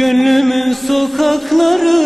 Gönlümün sokakları.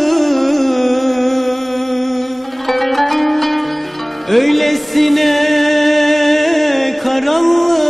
Öylesine karanlık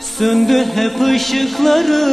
Söndü hep ışıkları.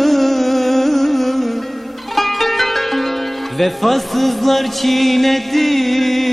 Vefasızlar çiğnedi.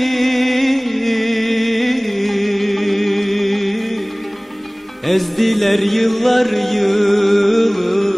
Ezdiler yıllar yılı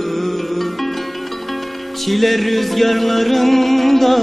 Çile rüzgarlarında.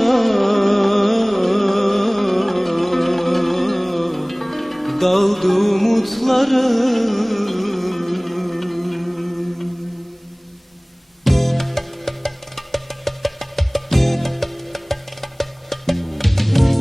Dağıldı umutları.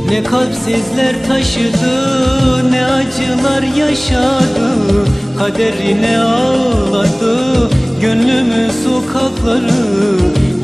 Ne kalpsizler taşıdı Ne acılar yaşadı Kaderine ağladı Gönlümün sokakları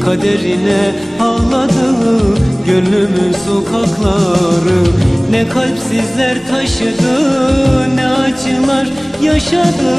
Kaderine ağladı Gönlümün sokakları Ne kalpsizler taşıdı Ne acılar yaşadı.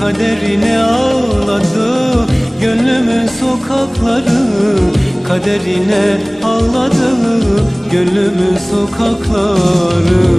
Kaderine ağladı Gönlümün sokakları Kaderine ağladı Gönlümün sokakları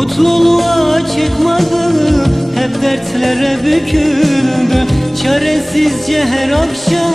Mutluluğa çıkmadı Hep dertlere büküldü. Çaresizce her akşam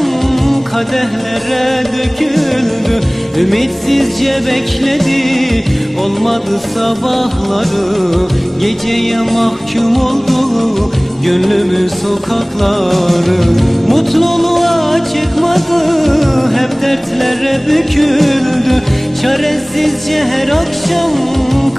Kadehlere döküldü. Ümitsizce bekledi Olmadı sabahları. Geceye mahkum oldu Gönlümün sokakları. Mutluluğa çıkmadı Hep dertlere büküldü. Çaresizce her akşam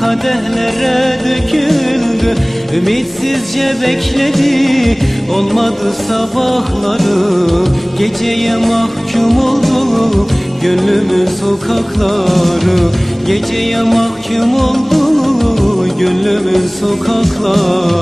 kadehlere döküldü. Ümitsizce bekledi olmadı sabahları. Geceye mahkum oldu gönlümün sokakları. Geceye mahkum oldu gönlümün sokakları.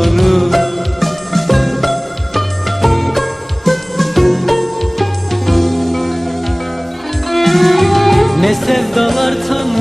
Ne sevdalar isyanlar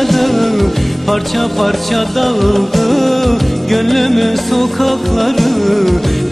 yaşadı. Parça parça dağıldı Gönlümün sokakları.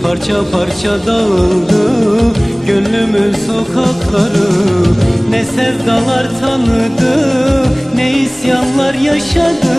Parça parça dağıldı Gönlümün sokakları. Ne sevdalar tanıdı Ne isyanlar yaşadı.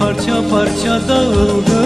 Parça parça dağıldı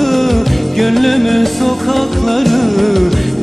Gönlümün sokakları.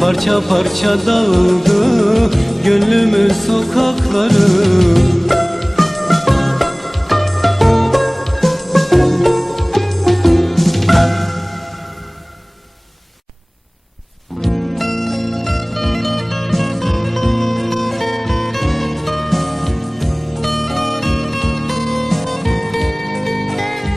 Parça parça dağıldı Gönlümün sokakları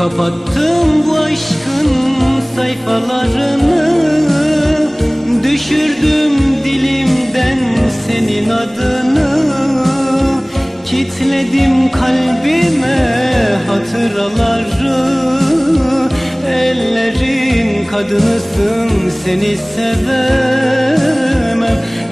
Kapattım bu aşkın sayfalarını Düşürdüm dilimden senin adını. Kitledim kalbime hatıraları Ellerin kadınısın seni sevemem.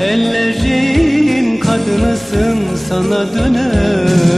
Ellerin kadınısın sana dönemem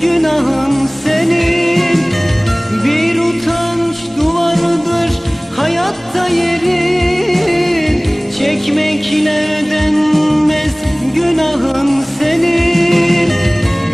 günahın senin. Bir utanç duvarıdır hayatta yerin. Çekmek ile ödenmez günahın senin.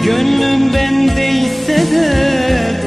Gönlün bendeyse de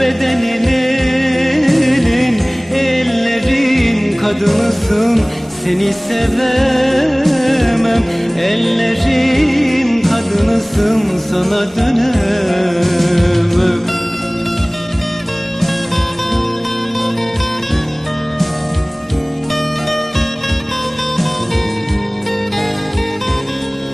bedeninin Ellerin kadınısın seni sevemem. Ellerin kadınısın sana dönemem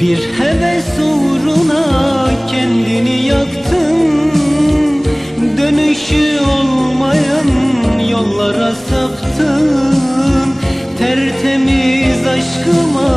Bir heves uğruna kendini yaktın. Dönüşü olmayan yollara saptın. Tertemiz aşkıma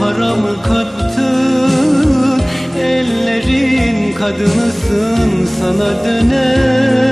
haramı kattın. Ellerin kadınısın sana dönemem.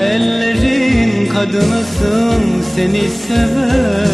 Ellerin kadınısın seni sevemem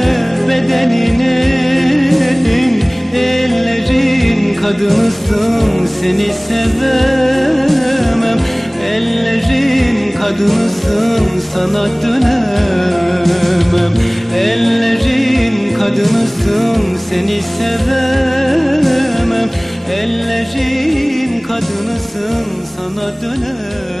kadınısın seni sevemem. Ellerin kadınısın sana dönemem. Ellerin kadınısın seni sevemem. Ellerin kadınısın sana dönemem